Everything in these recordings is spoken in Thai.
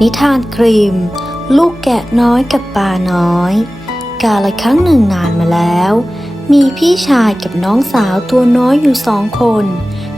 นิทานครีม ลูกแกะน้อยกับปลาน้อย กาละครั้งหนึ่งนานมาแล้ว มีพี่ชายกับน้องสาวตัวน้อยอยู่สองคน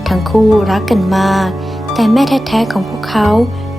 ทั้งคู่รักกันมาก แต่แม่แท้ๆของพวกเขา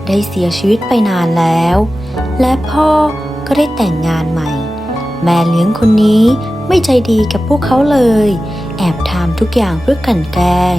ได้เสียชีวิตไปนานแล้ว และพ่อก็ได้แต่งงานใหม่ แม่เลี้ยงคนนี้ไม่ใจดีกับพวกเขาเลย แอบทำทุกอย่างเพื่อกันแกล้ง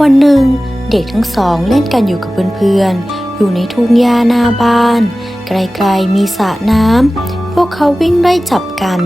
วันหนึ่งเด็กทั้งสองเล่นกันอยู่กับเพื่อนๆ อยู่ในทุ่งหญ้าหน้าบ้าน ไกลๆมีสระน้ำ พวกเขาวิ่งไล่จับกัน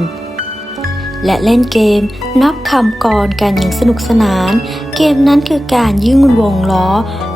และเล่นเกมนับคำกรกันอย่างสนุกสนาน เกมนั้นคือการยื่นวงล้อ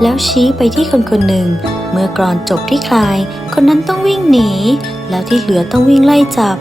แล้วชี้ไปที่คนคนหนึ่ง เมื่อกรอนจบที่ใคร คนนั้นต้องวิ่งหนี แล้วที่เหลือต้องวิ่งไล่จับ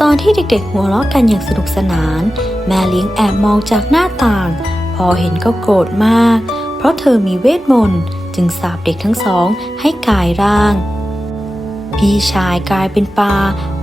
ตอนที่เด็กๆ หัวเราะกันอย่างสนุกสนาน แม่เลี้ยงแอบมองจากหน้าต่าง พอเห็นก็โกรธมาก เพราะเธอมีเวทมนต์ จึงสาปเด็กทั้งสองให้กายร่าง พี่ชายกลายเป็นปลา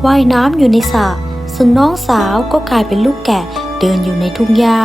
ว่ายน้ำอยู่ในสระส่วนน้องสาวก็กลายเป็นลูกแกะเดินอยู่ในทุ่งหญ้า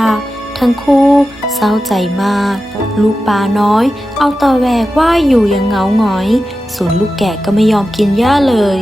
ทั้งคู่เศร้าใจมาก ลูกปลาน้อย เอาตะแวกว่ายอยู่อย่างเหงาหงอย ส่วนลูกแกะก็ไม่ยอมกินหญ้าเลย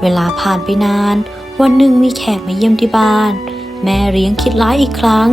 เวลาผ่านไปนาน วันหนึ่งมีแขกมาเยี่ยมที่บ้าน แม่เลี้ยงคิดร้ายอีกครั้ง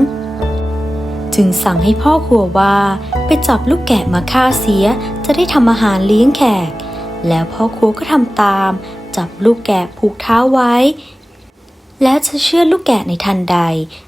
จึงสั่งให้พ่อครัวว่า ไปจับลูกแกะมาฆ่าเสียจะได้ทำอาหารเลี้ยงแขก แล้วพ่อครัวก็ทำตาม จับลูกแกะผูกเท้าไว้ แล้วจะเชื่อลูกแกะในทันใด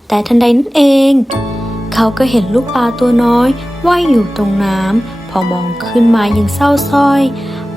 แต่ทันใดนั่นเอง เขาก็เห็นลูกปลาตัวน้อยว่ายอยู่ตรงน้ำพอมองขึ้นมายังเศร้าสร้อย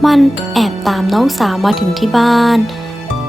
มันแอบตามน้องสาวมาถึงที่บ้าน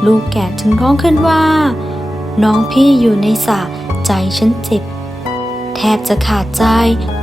ลูกแกะจึงร้องขึ้นว่า น้องพี่อยู่ในสระใจฉันเจ็บ แทบจะขาดใจ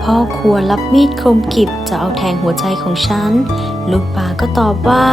พ่อครัวรับมีดคมกริบจะเอาแทงหัวใจของฉัน ลูกปลาก็ตอบว่า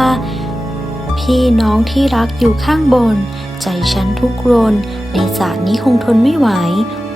พี่น้องที่รักอยู่ข้างบน ใจฉันทุกรน ในสระนี้คงทนไม่ไหว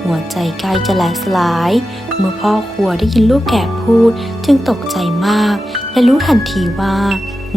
หัวใจกล้จะแหลกสลาย เมื่อพ่อครัวได้ยินลูกแกะพูดจึงตกใจมาก และรู้ทันทีว่า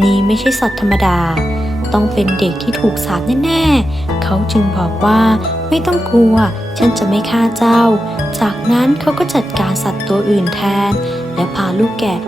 นี่ไม่ใช่สัตว์ธรรมดา ต้องเป็นเด็กที่ถูกสาปแน่ๆ เขาจึงบอกว่าไม่ต้องกลัว ฉันจะไม่ฆ่าเจ้า จากนั้นเขาก็จัดการสัตว์ตัวอื่นแทน และพาลูกแกะ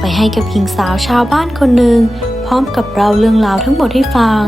ไปให้กับหญิงสาวชาวบ้านคนหนึ่ง พร้อมกับเราเรื่องราวทั้งหมดให้ฟัง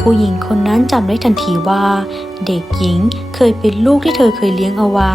ผู้หญิงคนนั้นจำได้ทันทีว่า เด็กหญิงเคยเป็นลูกที่เธอเคยเลี้ยงเอาไว้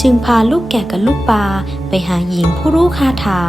จึงพาลูกแกะกับลูกปลาไปหาหญิงผู้รู้คาถา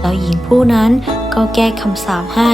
แล้วหญิงผู้นั้นก็แก้คำสาปให้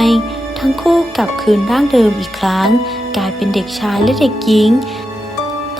ทั้งคู่กลับคืนร่างเดิมอีกครั้ง กลายเป็นเด็กชายและเด็กหญิง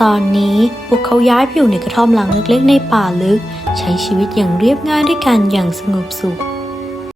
ตอนนี้พวกเขาย้ายไปอยู่ในกระท่อมหลังเล็กๆในป่าลึก ใช้ชีวิตอย่างเรียบง่ายด้วยกันอย่างสงบสุข